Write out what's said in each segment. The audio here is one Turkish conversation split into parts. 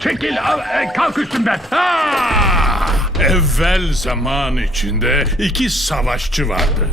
Çekil, al, e, kalk üstümden. Ah! Evvel zaman içinde iki savaşçı vardı.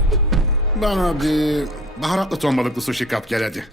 Bana bir baharatlı ton balıklı sushi kap gel hadi.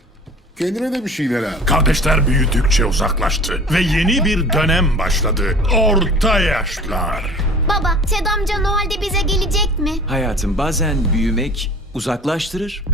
Kendine de bir şeyler al. Kardeşler büyüdükçe uzaklaştı ve yeni bir dönem başladı. Orta yaşlar. Baba, Ted amca Noel'de bize gelecek mi? Hayatım bazen büyümek uzaklaştırır.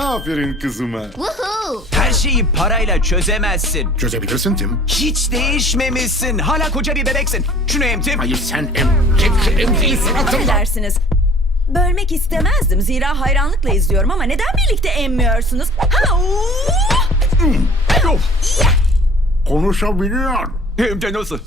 Aferin kızıma. Woohoo! Her şeyi parayla çözemezsin. Çözebilirsin Tim. Hiç değişmemişsin. Hala koca bir bebeksin. Şunu emtim. Hayır sen em... Çek emziği suratımdan. Affedersiniz. Bölmek istemezdim zira hayranlıkla izliyorum ama neden birlikte emmiyorsunuz? Ha, uuu! Konuşabiliyor. Hem de nasıl?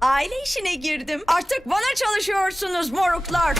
Aile işine girdim. Artık bana çalışıyorsunuz moruklar.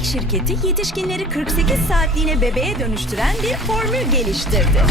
Bebek şirketi yetişkinleri 48 saatliğine bebeğe dönüştüren bir formül geliştirdi.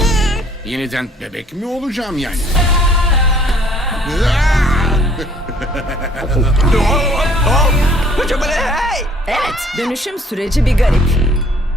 Yeniden bebek mi olacağım yani? Evet, dönüşüm süreci bir garip.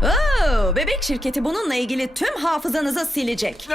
Oo, bebek şirketi bununla ilgili tüm hafızanızı silecek.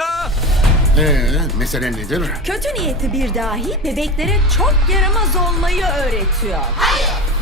Ee, mesele nedir? Kötü niyetli bir dahi bebeklere çok yaramaz olmayı öğretiyor.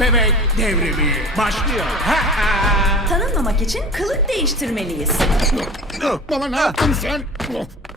Bebek devrimi başlıyor. Tanınmamak için kılık değiştirmeliyiz. Bana ne yaptın sen?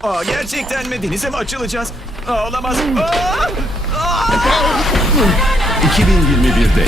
Aa, gerçekten mi? Denize mi açılacağız? Aa, olamaz. Aa! 2021'de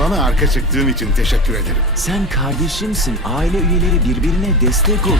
Bana arka çıktığın için teşekkür ederim. Sen kardeşimsin. Aile üyeleri birbirine destek olun.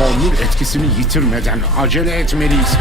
Formül etkisini yitirmeden acele etmeliyiz.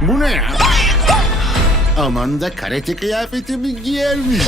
Bu ne ya? Aman da karate kıyafetimi giyermiş.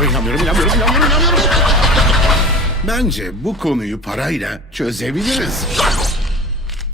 Ay, inanmıyorum, inanmıyorum, inanmıyorum, inanmıyorum. Bence bu konuyu parayla çözebiliriz.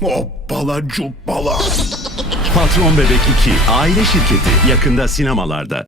Hoppala cuppala. Patron Bebek 2 aile şirketi yakında sinemalarda.